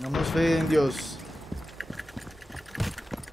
Damos fe en Dios.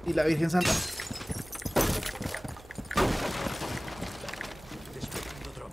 Y la Virgen Santa. Desplegando dron.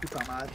Puta madre.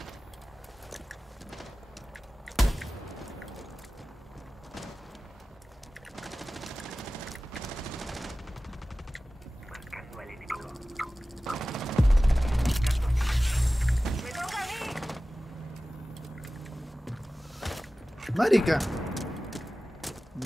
Marica.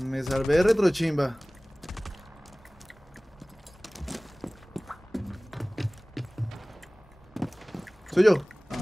Me salvé de retrochimba. Soy yo. Ah,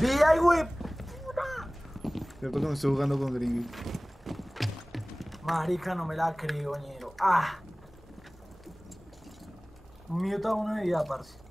¡Sí, ay, güey! cierto que me estoy jugando con Gringy. Marica, no me la creo, ñero. ¡Ah! Un minuto a uno de vida, parce.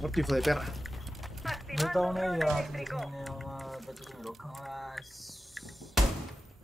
Mortifo de perra. Minuto a uno de vida. Vete primero, cámaras.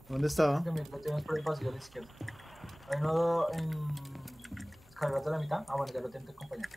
¿Dónde estaba? Tienes por el pasillo a la izquierda. Hay uno en. Descargate la mitad. Ah, bueno, ya lo tengo que acompañar.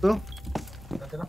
Bueno, Dátela.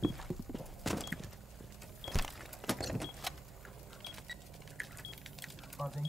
Something.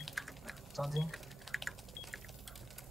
Something.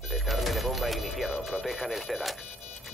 Desarme de bomba iniciado. Protejan el SEDAX.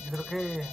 Yo creo que.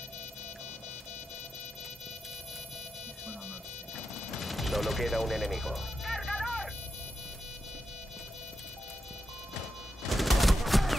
Solo queda un enemigo.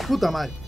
Puta madre.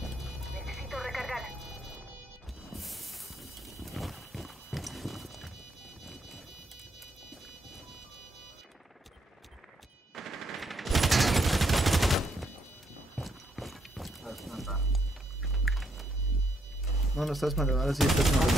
No, no estás mandando. Ahora sí estás mandando.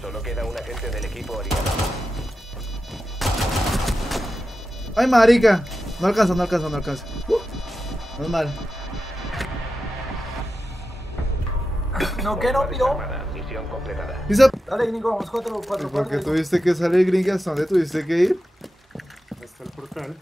Solo queda un agente del equipo aliado. ¡Ay, marica! No alcanza, no alcanza, no alcanza. Uh, no es mal. No, que piro. desarmada. Misión completada. Dale, Nico, vamos 4, 4, Porque 4. tuviste que salir, gringa. ¿Hasta dónde tuviste que ir? Hasta el portal.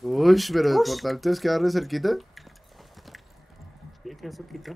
Uy, pero el Ush. portal te queda re cerquita. Sí, que eso quita.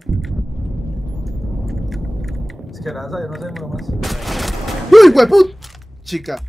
Es que gracias a Dios no se demoró más. ¡Uy, hueput! Chica.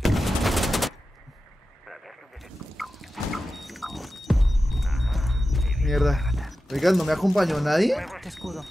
Mierda. Oigan, ¿no me acompañó nadie? Te escudo.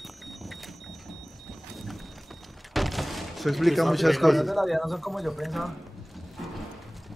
Eso explica muchas cosas. de la vida no son como yo pensaba.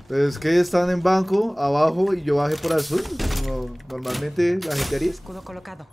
Pues es que están en banco, abajo, y yo bajé por azul. como normalmente la gente haría. Escudo colocado.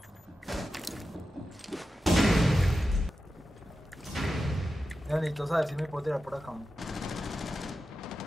Ya necesito saber si me puedo tirar por acá. ¿no?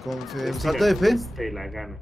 Con fe- un Pues, salto de fe. Te la gana.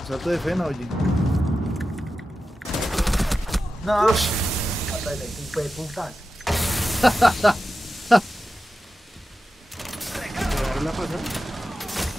Un salto de fe, no, oye. No. Hasta el equipo de puta.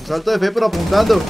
Un salto de fe, pero apuntando.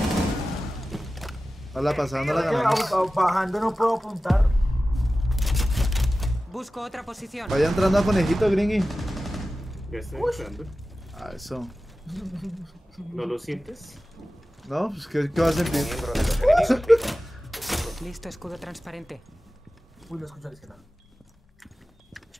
A la pasada no la ganamos. ba- bajando no puedo apuntar. Busco otra posición. Vaya entrando a conejito, gringy. Ya estoy entrando. Ah, eso. ¿No lo sientes? ¿No? Pues, ¿qué, qué vas a sentir? Miembro de los enemigos vivo. Listo, escudo transparente. Uy, lo escucho a la izquierda.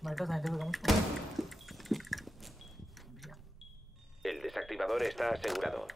Gente juega mucho. El desactivador está asegurado.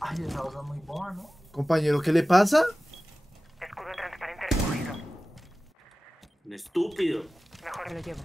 Ay, esa es muy boa, ¿no? Compañero, ¿qué le pasa? Escudo transparente recogido. Un estúpido. Mejor lo llevo.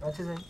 HC.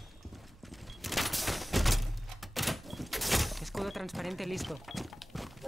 Escudo transparente listo.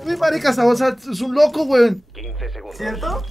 Uy, marica, esa voz es un loco, weón. 15 segundos. ¿Cierto?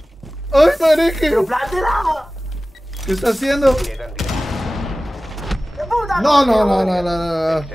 ¡Ay, marica! ¡Pero plátela! ¿Qué está haciendo? Quedan 10. ¡Qué puta! No, no, no, no, no, no.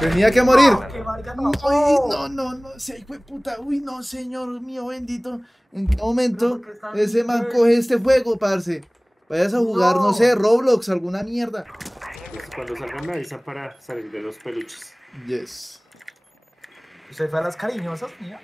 Tenía que morir. No, que marica no. Uy, no, no, no, ese hijo de puta. Uy, no, señor mío bendito. ¿En qué momento ese man bien. coge este juego, parce? Vayas a jugar, no, No. sé, Roblox, alguna mierda. Pues cuando salgan me avisan para salir de los peluches. Yes. ¿Usted fue a las cariñosas, mía?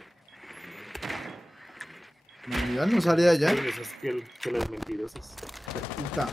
Mi no sale de allá. Esas que, que las mentirosas. Puta.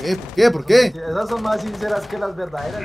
¿Por qué? ¿Por qué? ¿Por qué? Esas son más sinceras que las verdaderas.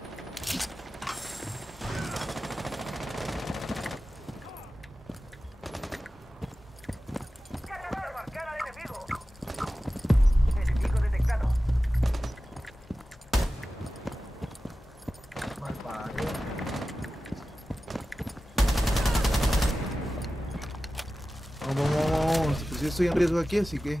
Vamos, vamos, vamos, vamos. Pues yo estoy en riesgo aquí, así que.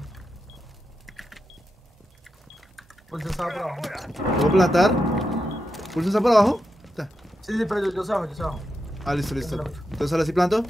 Estaba por abajo. ¿Puedo plantar? ¿Pulso está por abajo? Sí, sí, pero yo, yo sabo, yo sabo. Ah, listo, listo. Entonces ahora sí planto.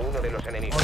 uno de los enemigos.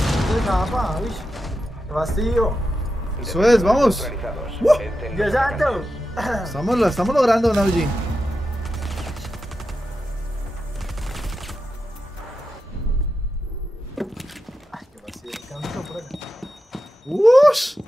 ¡Qué vacío! Eso es, vamos. ¡Uh! ¡Exacto! Este estamos, estamos logrando, Nauji. ¡Ush!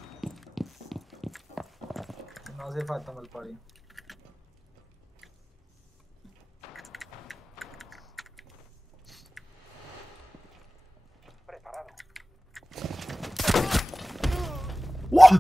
No hace falta mal parido.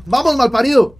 ¡Vamos, malparido!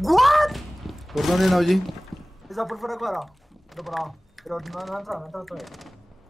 ¿What? ¿Por dónde, Nauji? Está por fuera cuadrado. Pero por abajo. Pero no, no ha entrado, no ha entrado todavía.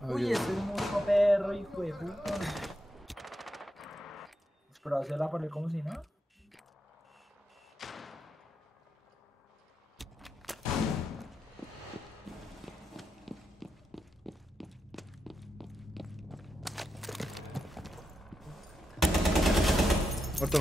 Ah, Uy, este es un musgo perro, hijo de puta. Pero hacia la pared como si nada. Muerto.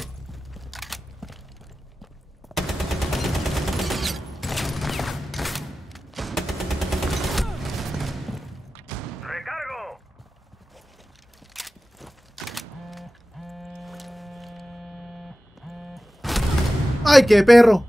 ¡Ay, qué perro!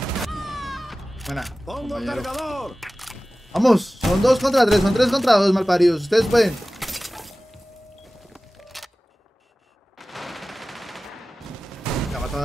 Buena. compañero. Vamos, son dos contra tres, son tres contra dos, malparidos. Ustedes pueden.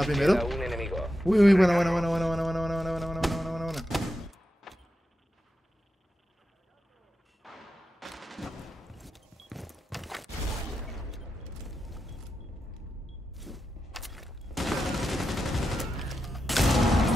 Primero? Uy, uy, buena, buena, buena, buena, buena, buena, buena, buena, buena, buena, buena, buena, buena.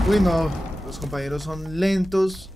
Uy, no, los compañeros son lentos.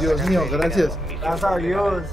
Dios mío, gracias. Gracias a Dios.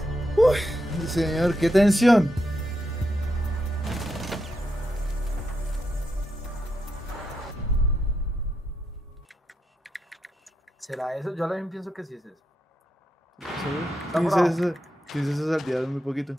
Señor, qué tensión. ¿Será eso? Yo a la vez pienso que sí es eso. Sí, 15, 15 se saltearon muy poquito.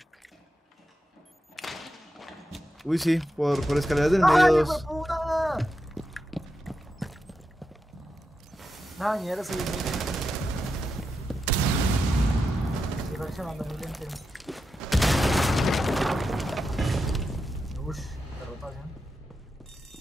Uy, sí, por, por escaleras del medio 2. ¡Ay, mierda, se Reaccionando muy lento. Ush, qué rotación.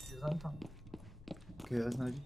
Dios santo. ¿Qué das, Nayi?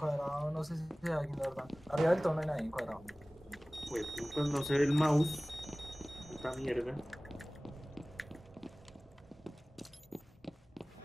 Cuadrado, no sé si hay alguien, la verdad. Arriba del todo no hay nadie en cuadrado. Pues puta, no sé el mouse. Puta mierda.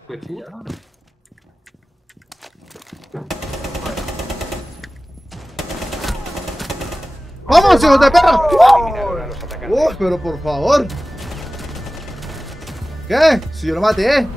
Pues puta. ya. ¡Vamos, hijos de perra! ¡Uy, pero por favor! ¿Qué? Si yo lo maté. Está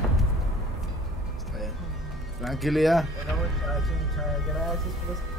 bien. Tranquilidad. Bueno, muchachos, muchas gracias por.